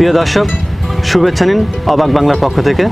প্রিয় দর্শক শুভেচ্ছা নিন অবাক বাংলার পক্ষ থেকে।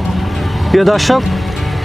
প্রিয় দর্শক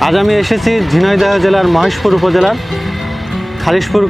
আজ আমি এসেছি ঝিনাইদহ জেলার মহেশপুর উপজেলার খালিশপুর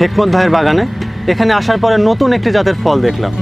হেকমত ভাইয়ের বাগানে। এখানে আসার পরে নতুন একটি জাতের ফল দেখলাম।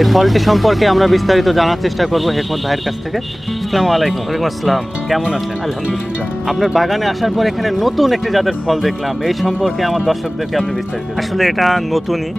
এই ফলটি সম্পর্কে আমরা বিস্তারিত জানার চেষ্টা করব হেকমত ভাইয়ের কাছ থেকে। আসসালামু আলাইকুম। ওয়ালাইকুম আসসালাম। কেমন আছেন? আলহামদুলিল্লাহ। আপনার বাগানে আসার পর এখানে নতুন একটি জাতের ফল দেখলাম। এই সম্পর্কে আমার দর্শকদেরকে আপনি বিস্তারিত আসলে এটা নতুনই।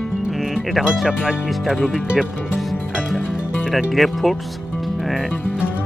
এটা হচ্ছে আপনার স্ট্রবেরি গ্রেপ ফ্রুটস আচ্ছা এটা গ্রেপ ফ্রুটস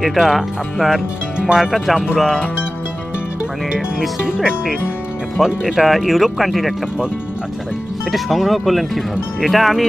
এটা আপনার মালটা জাম্বুরা মানে মিশ্রিত একটি ফল। এটা ইউরোপ কান্ট্রির একটা ফল। আচ্ছা ভাই এটা সংগ্রহ করলেন কীভাবে? এটা আমি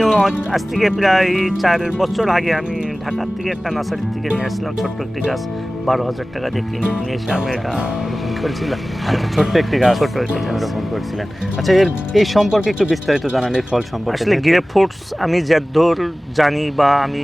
আজ থেকে প্রায় চার বছর আগে আমি ঢাকার থেকে একটা নার্সারির থেকে নিয়ে আসলাম ছোট্ট একটি গাছ। বারো হাজার টাকা দিয়ে কিনে নিয়ে এসে আমি এটা রোপণ করেছিলাম। আচ্ছা ছোট্ট একটি গাছ ছোট্ট একটি। রোপণ করেছিলেন। আচ্ছা এর এই সম্পর্কে একটু বিস্তারিত জানান এই ফল সম্পর্কে। আসলে গ্রেপ ফ্রুটস আমি যদ্দূর জানি বা আমি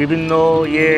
বিভিন্ন ইয়ে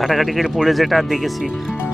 ঘাটাঘাটি করে পড়ে যেটা দেখেছি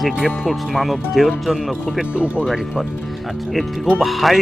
যে গ্রেপ ফ্রুটস মানব দেহের জন্য খুব একটু উপকারী ফল। আচ্ছা। একটি খুব হাই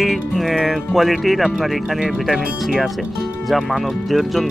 কোয়ালিটির আপনার এখানে ভিটামিন সি আছে যা মানব দেহের জন্য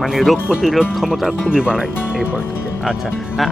মানে রোগ প্রতিরোধ ক্ষমতা খুবই বাড়ায় এই ফলটিতে। আচ্ছা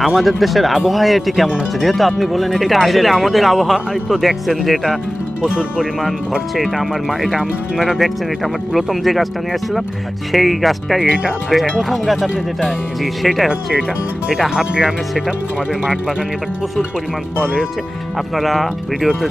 আমাদের দেশের আবহাওয়া এটি কেমন হচ্ছে যেহেতু আপনি বলেন এটা আসলে আমাদের। আবহাওয়ায় তো দেখছেন যে এটা প্রচুর পরিমাণ ধরছে এটা আমার মা এটা আপনারা দেখছেন এটা আমার প্রথম যে গাছটা নিয়ে আসছিলাম আচ্ছা। সেই গাছটাই এটা আচ্ছা, প্রথম গাছ আপনি যেটা জি সেটাই হচ্ছে এটা এটা হাফ গ্রামের সেট আমাদের মাঠ বাগানে এবার প্রচুর পরিমাণ ফল হয়েছে আপনারা ভিডিওতে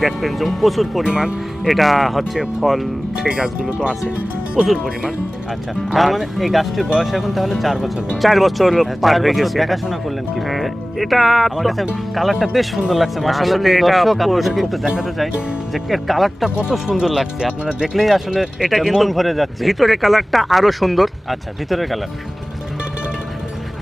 দেখবেন যে প্রচুর পরিমাণ এটা হচ্ছে ফল সেই গাছগুলো তো আছে প্রচুর পরিমাণ। আচ্ছা তার মানে এই গাছটির বয়স এখন তাহলে চার বছর চার বছর পার হয়ে গেছে। দেখাশোনা করলেন কি হ্যাঁ, এটা আমার কাছে কালারটা বেশ সুন্দর লাগছে মাশাআল্লাহ দর্শক আপনাদেরকে একটু দেখাতে চাই যে এর কালারটা কত সুন্দর লাগছে। আপনারা দেখলেই আসলে এটা মন ভরে যাচ্ছে। ভিতরে কালারটা আরও সুন্দর। আচ্ছা ভিতরের কালার।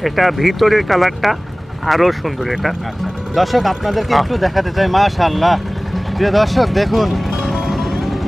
এটা ভিতরের কালারটা আরও সুন্দর এটা। আচ্ছা দর্শক আপনাদেরকে একটু দেখাতে চাই মাশাআল্লাহ। প্রিয় দর্শক দেখুন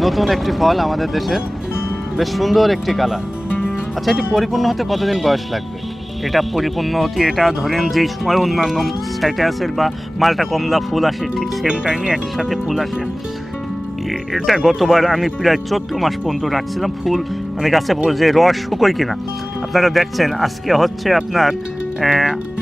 নতুন একটি ফল আমাদের দেশের বেশ সুন্দর একটি কালার। আচ্ছা এটি পরিপূর্ণ হতে কতদিন বয়স লাগবে? এটা পরিপূর্ণ হতে এটা ধরেন যেই সময় অন্যান্য সাইটাসের বা মালটা কমলা ফুল আসে ঠিক সেম টাইমে একই সাথে ফুল আসে। এটা গতবার আমি প্রায় চোদ্দ মাস পর্যন্ত রাখছিলাম ফুল মানে গাছে যে রস শুকোয় কিনা। আপনারা দেখছেন আজকে হচ্ছে আপনার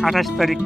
আঠাশ তারিখ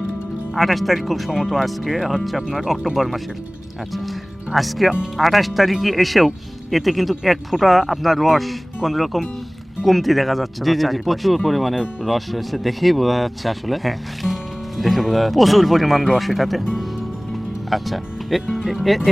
আঠাশ তারিখ খুব সম্ভবত আজকে হচ্ছে আপনার অক্টোবর মাসের। আচ্ছা। আজকে আঠাশ তারিখে এসেও এতে কিন্তু এক ফোঁটা আপনার রস কোনো রকম কমতি দেখা যাচ্ছে জি জি প্রচুর পরিমাণে রস রয়েছে দেখেই বোঝা যাচ্ছে আসলে। হ্যাঁ। দেখে বোঝা যাচ্ছে। প্রচুর পরিমাণ রস এটাতে। আচ্ছা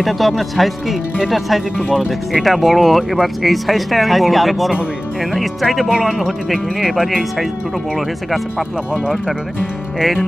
এটা তো আপনার সাইজ কি? এটার সাইজ একটু বড় দেখছি। এটা বড় এবার এই সাইজটাই আমি বড় আরও বড় হবে? না, এর চাইতে বড় আমি হতে দেখিনি এবারে এই সাইজ দুটো বড় হয়েছে গাছে পাতলা ফল হওয়ার কারণে। এর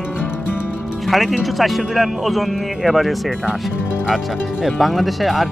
সাড়ে তিনশো চারশো গ্রাম ওজন নিয়ে এভারেজে এটা আসে। আচ্ছা বাংলাদেশে আর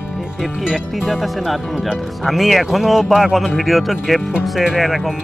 এর কি একটি জাত আছে না আর কোনো জাত আছে? আমি এখনও বা কোনো ভিডিওতে গ্রেপ ফ্রুটসের এরকম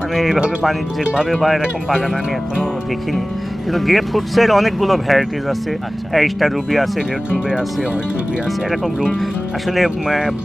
মানে এইভাবে বাণিজ্যিকভাবে বা এরকম বাগান আমি এখনও দেখিনি। কিন্তু গ্রেপ ফ্রুটসের অনেকগুলো ভ্যারাইটিস আছে। আচ্ছা। স্টার রুবি আছে রেড রুবি আছে হোয়াইট রুবি আছে এরকম রুবি আসলে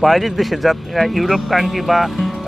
বাইরের দেশে যা ইউরোপ কান্ট্রি বা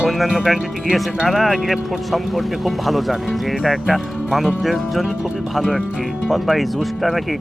অন্যান্য কান্ট্রিতে গিয়েছে তারা গ্রেপ ফ্রুট সম্পর্কে খুব ভালো জানে যে এটা একটা মানবদের জন্য খুবই ভালো একটি ফল বা এই জুসটা নাকি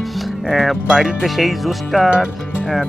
বাইরের দেশে এই জুসটার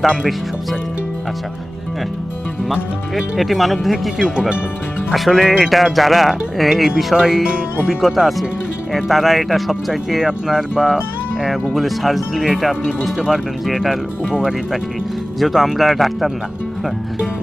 দাম বেশি সবচাইতে। আচ্ছা এ- এটি মানবদেহে কি কি উপকার করবে? আসলে এটা যারা এই বিষয়ে অভিজ্ঞতা আছে তারা এটা সবচাইতে আপনার বা গুগলে সার্চ দিলে এটা আপনি বুঝতে পারবেন যে এটার উপকারিতা কী। যেহেতু আমরা ডাক্তার না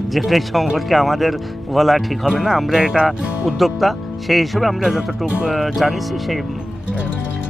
যেটাই সম্পর্কে আমাদের বলা ঠিক হবে না আমরা এটা উদ্যোক্তা সেই হিসেবে আমরা যতটুকু জানিছি সেই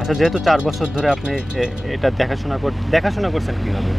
আচ্ছা যেহেতু চার বছর ধরে আপনি এটা দেখাশোনা কর দেখাশোনা করছেন কীভাবে?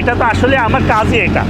এটা তো আসলে আমার কাজই এটা।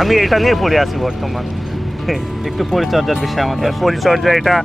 আমি এটা নিয়ে পড়ে আছি বর্তমান। একটু পরিচর্যার বিষয়ে আমাদের হ্যাঁ, পরিচর্যা এটা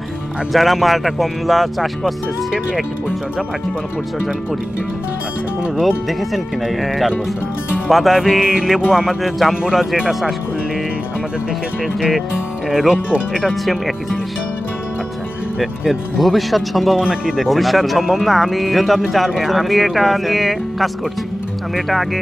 যারা মালটা কমলা চাষ করছে সেম একই পরিচর্যা বাকি কোনো পরিচর্যা আমি করিনি। আচ্ছা কোনো রোগ দেখেছেন কিনা এই হ্যাঁ। চার বছরে? বাদামি লেবু আমাদের জাম্বুরা যেটা চাষ করলে আমাদের দেশেতে যে রোগ কম এটা সেম একই জিনিস। আচ্ছা। এর ভবিষ্যৎ সম্ভাবনা কি দেখছেন ভবিষ্যৎ আসলে? সম্ভব না আমি যেহেতু আপনি চার বছর আমি এটা নিয়ে কাজ করছি। আমি এটা আগে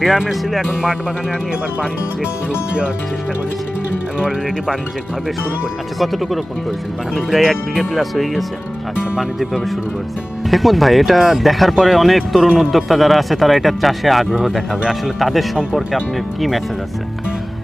গ্রামে ছিল এখন মাঠ বাগানে আমি এবার বাণিজ্যিক রূপ দেওয়ার চেষ্টা করেছি আমি অলরেডি বাণিজ্যিকভাবে শুরু করি আচ্ছা কতটুকু রোপণ করেছেন? আমি প্রায় এক বিঘে প্লাস হয়ে গেছে। আচ্ছা বাণিজ্যিকভাবে শুরু করেছেন। হেকমত ভাই এটা দেখার পরে অনেক তরুণ উদ্যোক্তা যারা আছে তারা এটা চাষে আগ্রহ দেখাবে। আসলে তাদের সম্পর্কে আপনি কি মেসেজ আছে?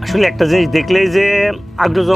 আসলে একটা জিনিস দেখলেই যে আগ্রহ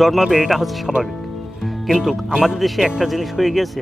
জন্মাবে এটা হচ্ছে স্বাভাবিক। কিন্তু আমাদের দেশে একটা জিনিস হয়ে গেছে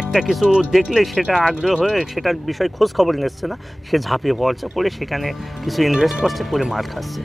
একটা কিছু দেখলে সেটা আগ্রহ হয়ে সেটার বিষয়ে খোঁজ খবর নিচ্ছে না, সে ঝাঁপিয়ে পড়ছে, পড়ে সেখানে কিছু ইনভেস্ট করছে করে মার খাচ্ছে।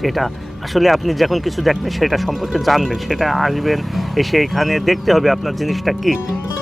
সেটা আসলে আপনি যখন কিছু দেখবেন সেটা সম্পর্কে জানবেন সেটা আসবেন এসে এখানে দেখতে হবে আপনার জিনিসটা কি।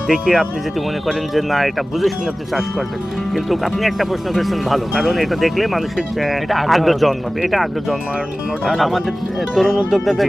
দেখে আপনি যদি মনে করেন যে না এটা বুঝে শুনে আপনি চাষ করবেন। কিন্তু আপনি একটা প্রশ্ন করেছেন ভালো কারণ এটা দেখলে মানুষের এটা আগ্রহ- জন্মাবে। এটা আগ্রহ জন্মানোটা আমাদের তরুণ উদ্যোক্তাদের।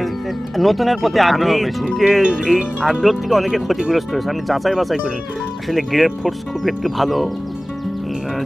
নতুনের প্রতি আগ্রহ ঝুঁকে এই আগ্রহ থেকে অনেকে ক্ষতিগ্রস্ত হয়েছে। আমি যাচাই বাছাই করি। আসলে গ্রেপ ফ্রুটস খুব একটি ভালো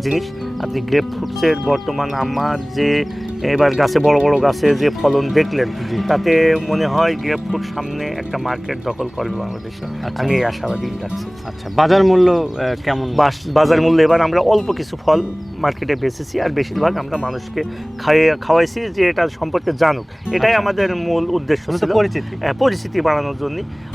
জিনিস। আপনি গ্রেপ ফ্রুটসের বর্তমান আমার যে এবার গাছে বড় বড় গাছে যে ফলন দেখলেন তাতে মনে হয় গ্রেপ ফ্রুট সামনে একটা মার্কেট দখল করবে বাংলাদেশে। আচ্ছা। আমি এই আশাবাদী রাখছি। আচ্ছা বাজার মূল্য কেমন? বাজার মূল্য এবার আমরা অল্প কিছু ফল মার্কেটে বেচেছি আর বেশিরভাগ আমরা মানুষকে খাইয়ে খাওয়াইছি যে এটা সম্পর্কে জানুক। এটাই আচ্ছা। আমাদের মূল উদ্দেশ্য ছিল। পরিচিতি। আহ, পরিচিতি বাড়ানোর জন্য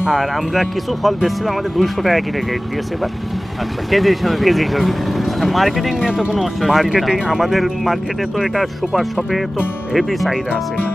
আর আমরা কিছু ফল বেচছিলাম আমাদের দুইশো টাকা কিনে রেট দিয়েছে এবার। আচ্ছা কেজি হিসাবে কেজি হিসেবে মার্কেটিং নিয়ে তো কোনো মার্কেটিং আমাদের মার্কেটে তো এটা সুপার শপে তো হেভি চাহিদা আছে এটা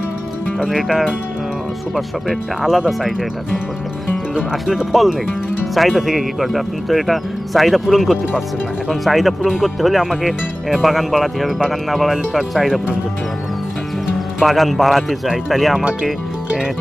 কারণ এটা সুপার শপে একটা আলাদা চাহিদা এটা সম্পর্কে। কিন্তু আসলে তো ফল নেই। চাহিদা থেকে কী করবে? আপনি তো এটা চাহিদা পূরণ করতে পারছেন না। এখন চাহিদা পূরণ করতে হলে আমাকে বাগান বাড়াতে হবে। বাগান না বাড়ালে তো আর চাহিদা পূরণ করতে পারব না। আচ্ছা বাগান বাড়াতে চাই তাহলে আমাকে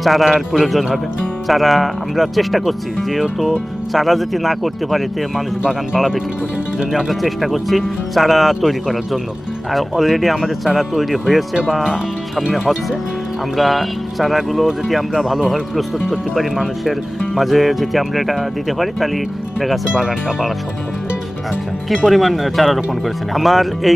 চারার প্রয়োজন হবে। চারা আমরা চেষ্টা করছি, যেহেতু চারা যদি না করতে পারে, তে মানুষ বাগান বাড়াবে কী করে? জন্য আমরা চেষ্টা করছি চারা তৈরি করার জন্য। আর অলরেডি আমাদের চারা তৈরি হয়েছে বা সামনে হচ্ছে। আমরা চারাগুলো যদি আমরা ভালোভাবে প্রস্তুত করতে পারি, মানুষের মাঝে যদি আমরা এটা দিতে পারি, তাহলে দেখা যাচ্ছে বাগানটা বাড়া সম্ভব। আচ্ছা। কি পরিমাণ চারা রোপণ করেছেন আমার এই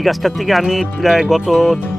গাছটার থেকে আমি প্রায় গত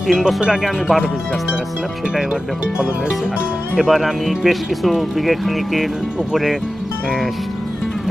তিন বছর আগে আমি বারো পিস গাছ লাগাচ্ছিলাম সেটা এবার ব্যাপক ফলন হয়েছে। আচ্ছা। এবার আমি বেশ কিছু বিঘে খানিকের উপরে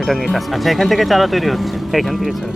এটা নিয়ে কাজ আচ্ছা এখান থেকে চারা তৈরি হচ্ছে? এখান থেকে ছাড়া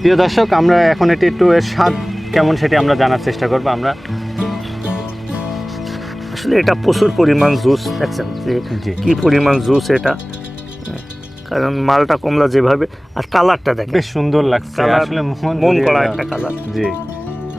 প্রিয় দর্শক আমরা এখন এটি একটু এর স্বাদ কেমন সেটি আমরা জানার চেষ্টা করব। আমরা আসলে এটা প্রচুর পরিমাণ জুস দেখছেন যে কি পরিমাণ জুস এটা। কারণ মালটা কমলা যেভাবে আর কালারটা দেখেন। বেশ সুন্দর লাগছে আসলে মন মন করা একটা কালার। জি।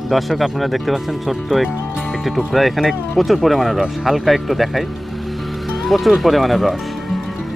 দর্শক আপনারা দেখতে পাচ্ছেন ছোট্ট এক- একটি টুকরা। এখানে প্রচুর পরিমাণে রস হালকা একটু দেখাই। প্রচুর পরিমাণে রস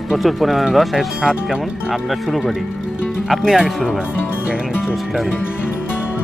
প্রচুর পরিমাণে রস। এর স্বাদ কেমন? আমরা শুরু করি। আপনি আগে শুরু করেন।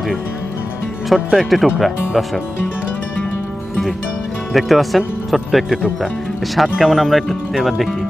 জি। ছোট্ট একটি টুকরা দর্শক। জি। দেখতে পাচ্ছেন? ছোট্ট একটি টুকরা। স্বাদ কেমন? আমরা একটু এবার দেখি।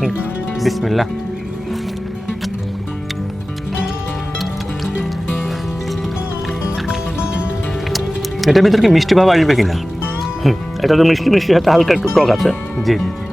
হুম। এটার ভিতর কি মিষ্টি ভাব আসবে কিনা? হুম, এটা তো মিষ্টি মিষ্টি সাথে হালকা একটু টক আছে। জি জি জি।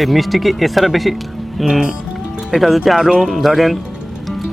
এই মিষ্টি কি এছাড়া বেশি? এটা যদি আরও ধরেন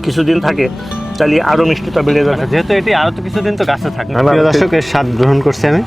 কিছুদিন থাকে তাহলে আরও মিষ্টিটা বেড়ে যাবে। আচ্ছা, যেহেতু এটি আরও তো কিছুদিন তো গাছে ঠিক। দর্শক এর স্বাদ গ্রহণ করছি আমি।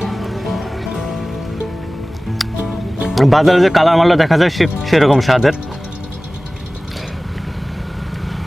বাজারে যে কালার মালটা দেখা যায় সেরকম স্বাদের।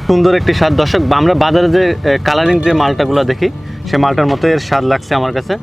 সুন্দর একটি স্বাদ। দর্শক বা আমরা বাজারে যে কালারিং যে মালটাগুলো দেখি সে মালটার মতো এর স্বাদ লাগছে আমার কাছে।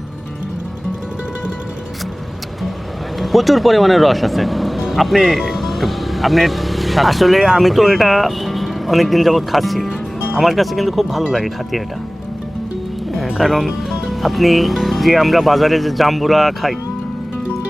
প্রচুর পরিমাণে রস আছে। আপনি আপনি আসলে আমি তো এটা অনেক দিন যাবৎ খাচ্ছি। আমার কাছে কিন্তু খুব ভালো লাগে খাতি এটা। কারণ আপনি যে আমরা বাজারে যে জাম্বুরা খাই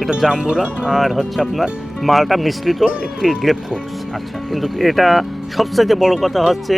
এটা জাম্বুরা আর হচ্ছে আপনার মালটা মিশ্রিত একটি গ্রেপ ফ্রুটস। আচ্ছা। কিন্তু এটা সবচাইতে বড় কথা হচ্ছে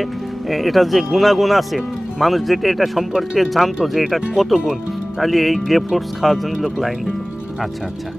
এটা যে গুণাগুণ আছে মানুষ যেটা এটা সম্পর্কে জানতো যে এটা কত গুণ তাহলে এই গ্রেপ ফ্রুটস খাওয়ার জন্য লোক লাইন দিত। আচ্ছা আচ্ছা।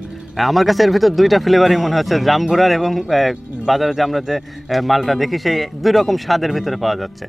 আমার কাছে এর ভিতর দুইটা ফ্লেভারই মনে হচ্ছে জাম্বুরার এবং বাজারে যে আমরা যে মালটা দেখি সেই দুই রকম স্বাদের ভিতরে পাওয়া যাচ্ছে।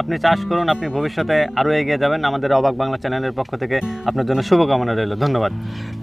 আপনি চাষ করুন আপনি ভবিষ্যতে আরও এগিয়ে যাবেন। আমাদের অবাক বাংলা চ্যানেলের পক্ষ থেকে আপনার জন্য শুভকামনা রইল। ধন্যবাদ।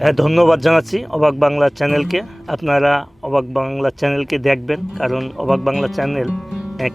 হ্যাঁ, ধন্যবাদ জানাচ্ছি অবাক বাংলা চ্যানেলকে। আপনারা অবাক বাংলা চ্যানেলকে দেখবেন কারণ অবাক বাংলা চ্যানেল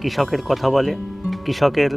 কৃষকের কথা বলে। কৃষকের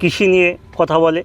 কৃষি নিয়ে কথা বলে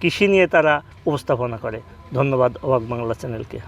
কৃষি নিয়ে তারা উপস্থাপনা করে। ধন্যবাদ অবাক বাংলা চ্যানেলকে।